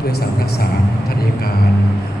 เพื่อสามรักษาท่านอัยการ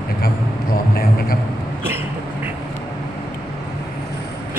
นะครับพร้อมแล้วนะครับ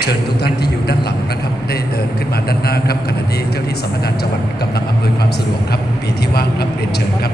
เชิญทุกท่านที่อยู่ด้านหลังนะครับได้เดินขึ้นมาด้านหน้าครับขณะนี้เจ้าที่สำนักงานจังหวัดกำลังอำนวยความสะดวกครับปีที่ว่างครับเรียนเชิญครับ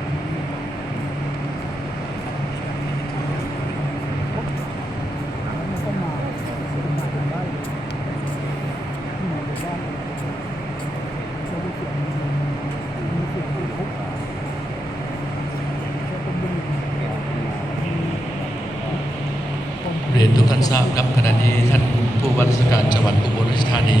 เรียน ท่านทราบครับขณะนี้ท่านผู้ว่าราชการจังหวัดอุบลราชธานี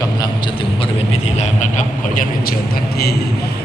กำลังจะถึงบริเวณพิธีแล้วนะครับ ขออนุญาตเรียนเชิญท่านที่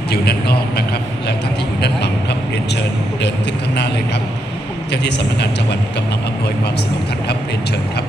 อยู่ด้านนอกนะครับ และท่านที่อยู่ด้านหลังครับเรียนเชิญเดินขึ้นข้างหน้าเลยครับ เจ้าที่สำนักงานจังหวัดกำลังอำนวยความสะดวกท่านครับเรียนเชิญครับ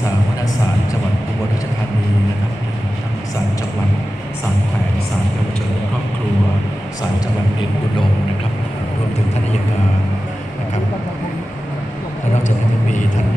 ษาหัวหน้าศาลจังหวัดอุบลราชธานีนะครับทั้งศาลจังหวัดศาลแขวงศาลเยาวชนและครอบครัวศาลจังหวัดเด่นอุดมนะครับ รวมถึงท่านอัยการนะครับและนอกจากนั้นยังมีท่าน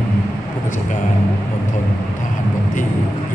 ผู้บัญชาการมณฑลทหารบกที่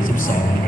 22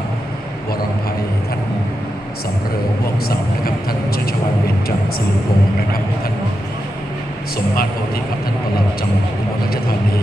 นสมรักวรภัยท่านสำเริงวงสังนะครับ ท่านชัชวันเบญจสิริวงศ์นะครับ ท่านสมมาตรโพธิครับท่านประหลัดจังหวัดอุบลราชธานี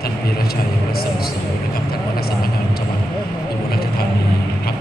ท่านวีรชัยประเสริฐศรีนะครับ ท่านหัวหน้าสำนักงานจังหวัดอุบลราชธานีนะครับ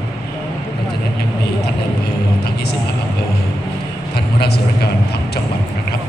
นอกจากนั้นยังมีท่านในอำเภอทั้ง 25อำเภอ ท่านหัวหน้าส่วนราชการทั้งจังหวัดนะครับ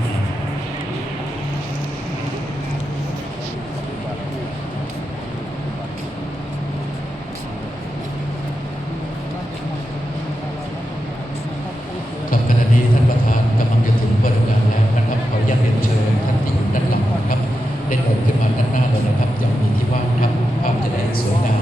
กับขณะนี้ท่านประธานกำลังจะถึงบริเวณแล้วนะครับขออนุญาตเรียนเชิญท่านที่อยู่ด้านหลังนะครับ ได้เดินขึ้นมาด้านหน้าเลยนะครับยังมีที่ว่างครับภาพจะได้สวยงา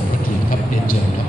มพระเกียรติครับเรียนเชิญครับ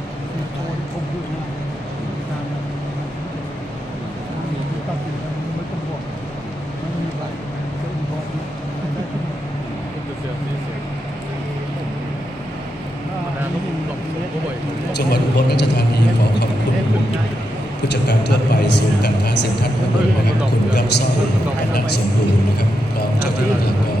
จังหวัดอุบลราชธานีขอขอบคุณ ผู้จัดการทั่วไปศูนย์การค้าเซ็นทรัลพระบลนะครับคุณยอดสร้อยคณะสมบูรณ์นะครับรองเจ้าที่บุคลากร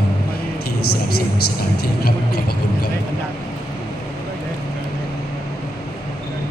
ที่สนับสนุนสถานที่ครับขอบพระคุณครับ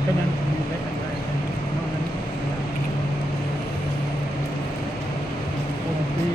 ก็นั้นมีได้กันได้นอกนั้นคนที่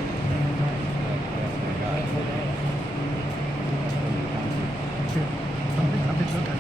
ทำให้ทำเป็นแล้วกัน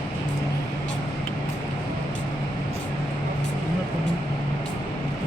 เมื่อคน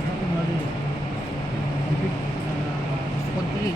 ถ้าเป็นมาดีคนที่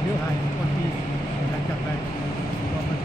เลี้ยวหายคนที่หลังจากได้ก็มัน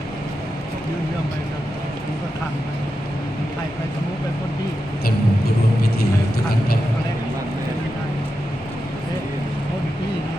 ยืนเรื่องไปครับ พังไปใครไปสมมุติเป็นคนที่ท่านผมก็ร่วมพิธีทุกท่านครับแรกไม่ได้เอ๊ะคนที่นะ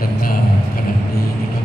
ด้านหน้าขณะนี้นะครับ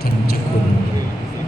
ท่านเจ้าคุณ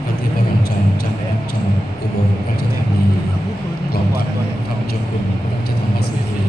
พระเทพราชาเจ้าแม่จังหวัดอุบลราชธานี อาวุธปืน รองจากท่านเจ้าคุณพระราชทานสิริ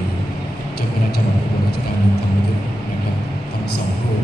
เจ้าคณะจังหวัดอุบลราชธานีธรรมยุทธ์นะครับทั้งสองรูป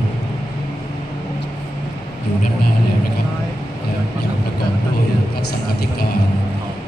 อยู่ด้านหน้าแล้วนะครับ แล้วยังประกอบด้วยทักษะอธิการ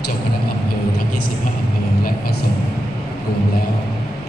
เจ้าคณะอำเภอทั้ง 25อำเภอและพระสงฆ์รวมแล้ว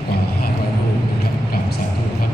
กว่า 500 รูปนะครับกราบสาธุครับ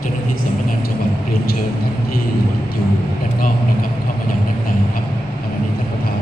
เจ้าหน้าที่สำนักงานจังหวัด เชิญท่านที่อยู่ด้านนอกนะครับเข้ามาอย่างด้านในครับขณะนี้ท่านประธาน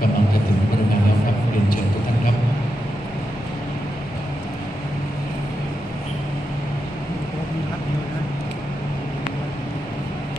กำลังจะถึงบริเวณแล้วครับเรียนเชิญทุกท่านครับ มีรัฐเดียวนะ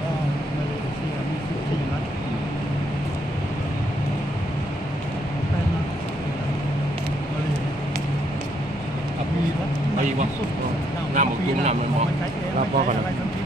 ก็มาเลเซียมีสิบสี่รัฐแปดรัฐมาเลมีรัฐ ไปอีกวะ สุด น้ำหมกตุ้มน้ำมันหมอ รับพ่อกันอะไรทั้งที่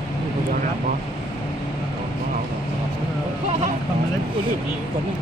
ทำอะไรก็รีบดีกว่านี้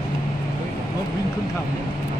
รถวิ่งขึ้นเขา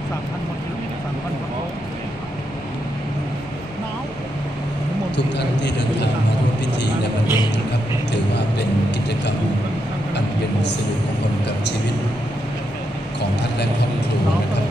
สามพันกว่ากิโลสามพันกว่าหนาวทุกท่านที่เดินทางมาร่วมพิธีในวันนี้นะครับถือว่าเป็นกิจกรรมอันเป็นสิริมงคลกับชีวิต ของท่านและครอบครัวนะครับ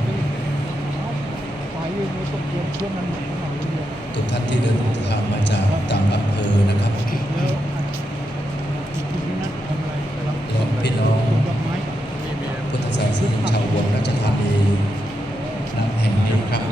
ทุกท่านที่เดินทางมาจากต่างอำเภอนะครับ แล้วที่นั่นทำอะไร และพี่น้อง ดอกไม้ พุทธศาสนิกชาวอุบลราชธานีณแห่งนี้ครับ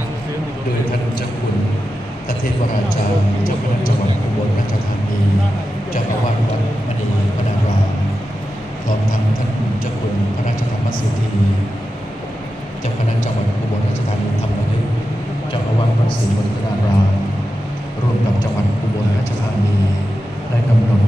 โดยท่านเจ้าคุณพระเทพราชาเจ้าคณะจังหวัดอุบลราชธานีเจ้าอาวาสวัดมณีพนารามพร้อมทั้งท่านเจ้าคุณพระราชธรรมสุธีเจ้าคณะจังหวัดอุบลราชธานีธรรมยุทธเจ้าอาวาสวัดศรีมณฑลารามร่วมกับจังหวัดอุบลราชธานีได้กำหนด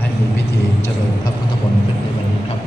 ให้มีพิธีเจริญพระพุทธมนต์ขึ้นในวันนี้ครับ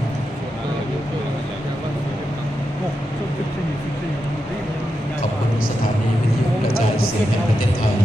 ขอบคุณสถานีวิทยุ เสียงแห่งประเทศไทย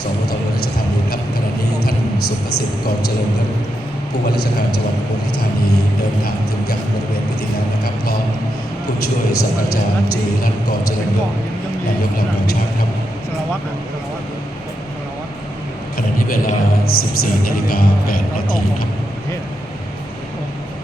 สวทราชธานีครับขณะนี้ท่านสุภสิทธิ์กรเจริญครับผู้ว่าราชการจังหวัดอุบลราชธานีเดินทางถึงยังบริเวณพิธีแล้วนะครับพร้อมผู้ช่วยศาสตราจารย์จิริรัตน์กรเจริญครับนายกเหล่ากาชาติครับสารวัตรสารวัตรสารวัตรขณะนี้เวลา 14นาฬิกา8นาทีครับประเทศ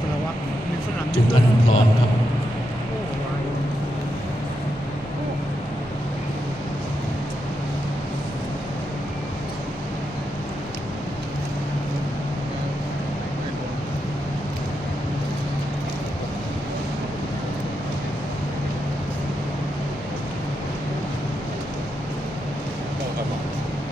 สารวัตรมีสนามทุกท่านพร้อมครับ โอ้วายโอ้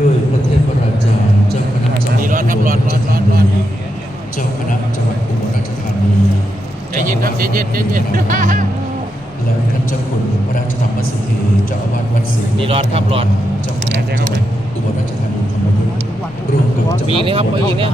ด้วยพระเทพราชาเจ้าคณะจังหวัดนี่ร้อนครับร้อนร้อนร้อนร้อนเจ้าคณะจังหวัดอุบลราชธานีใจเย็นครับใจเย็นใจเย็นและท่านเจ้าคุณพระราชธรรมสุธีเจ้าอาวาสวัดศรีนี่ร้อนครับร้อนเจ้าคณะจังหวัดอุบลราชธานีธรรมยุทธ์ร่วมกับเจ้ามีอีกนะครับมีอีกนะ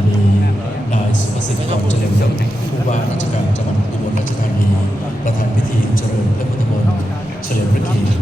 นายสุภสิทธิ์กรเจริญยศผู้ว่าราชการจังหวัดอุบลราชธานีประธานพิธีเจริญพระพุทธมนต์เฉลิมพระเกียรติ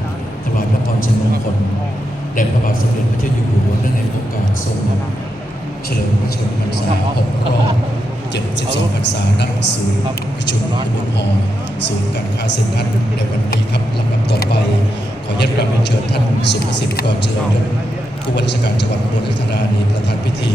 ถวายพระพรชัยมงคล แด่พระบาทสมเด็จพระเจ้าอยู่หัวเนื่องในโอกาสทรงเฉลิมพระชนมพรรษา6รอบ72พรรษาณศูนย์ประชุมอุบลหอศูนย์การค้าเซ็นทรัลในวันนี้ครับลำดับต่อไป ขออนุญาตกราบเรียนเชิญท่านสุภสิทธิ์กรเจริญยศผู้ว่าราชการจังหวัดอุบลราชธานีประธานพิธี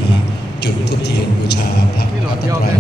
จุดธูปเทียนบูชาพระรัตนตรัย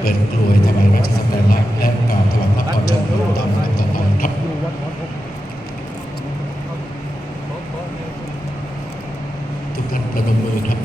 เปิดกลวยถวายราชสักการะและกราบถวายพระพรชัยมงคลตามลำดับต่อไปครับ อยู่วัดหอทก ทุกท่านป ระนมมือครับ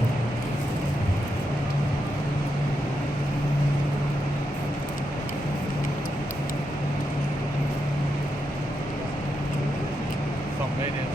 ส่องได้เนี่ย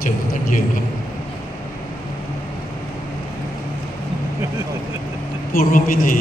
เชิญทุกท่านยืนครับผู้ร่วมพิธี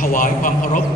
ถวายความเคารพ